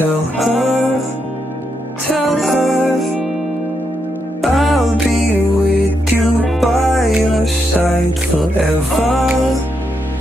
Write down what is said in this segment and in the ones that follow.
Tell her, tell her I'll be with you by your side forever,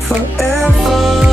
forever.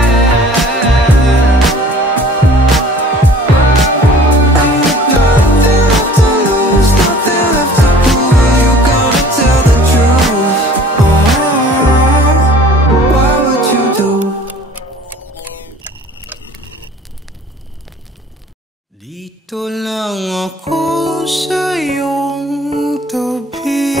Dito lang ako sa iyong tabi.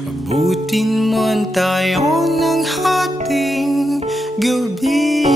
Abutin man tayo ng hating gabi.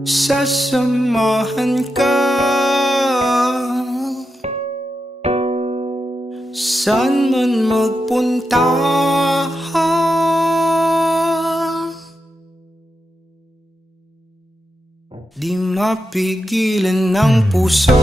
Sasamahan ka. Saan man magpunta mapigilan ng puso.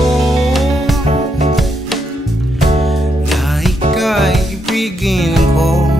Na ika'y ibigin ko.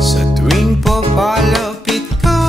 Sa tuwing papalapit ka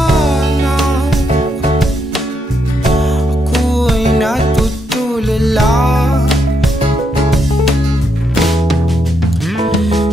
na Ako ay natutulala.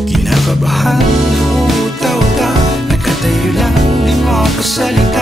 Kinakabahan, nangutaw ta Nagkatayo lang, di makasalita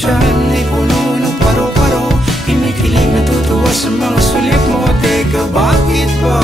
Diyan ay puno ng paro-paro Kinikilig natutuwa sa mga sulit mo Teka, bakit ba?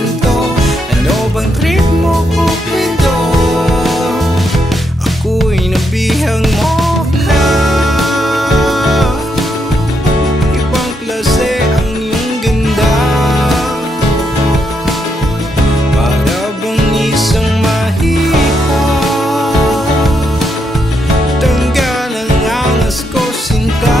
ayusin ka.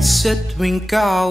Sa tuwing ka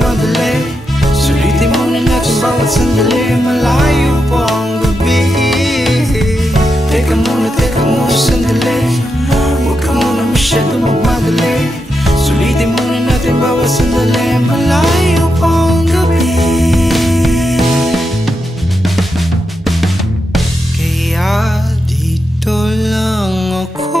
Nandito lang ako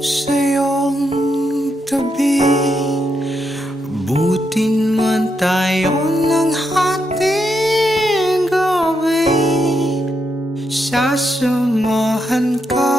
sa iyong tabi. Butin man tayo ng hating gabi Sasamahan ka